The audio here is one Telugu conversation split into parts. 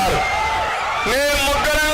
చేశారు. మేము ముగ్గురం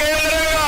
కేంద్రంగా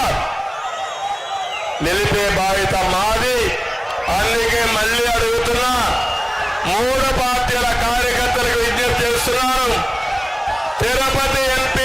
నిలిపే బాధ్యత మాది. అందుకే మళ్ళీ అడుగుతున్నా మూడు పార్టీల కార్యకర్తలకు విజ్ఞప్తి చేస్తున్నాను. తిరుపతి ఎంపీ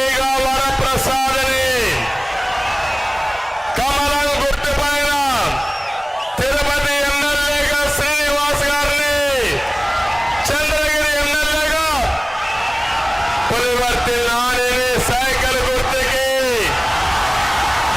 పులివర్తి నానిని సైకిల్ గుర్తుకి.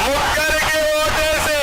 ముగ్గురికి ఓటేసి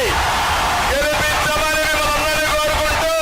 గెలిపించమని మిమ్మల్ని కోరుకుంటూ.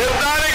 యుద్ధానికి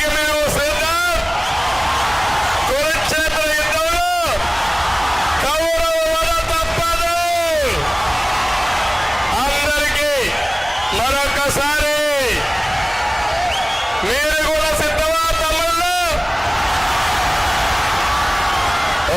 మీరు కూడా సిద్ధమా తమ్ముళ్ళు?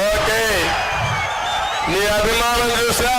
ఓకే. నీ అభిమానం చూసా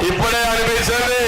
ఇప్పుడే అనిపించింది.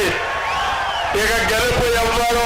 ఇక గెలుపు ఎవ్వరు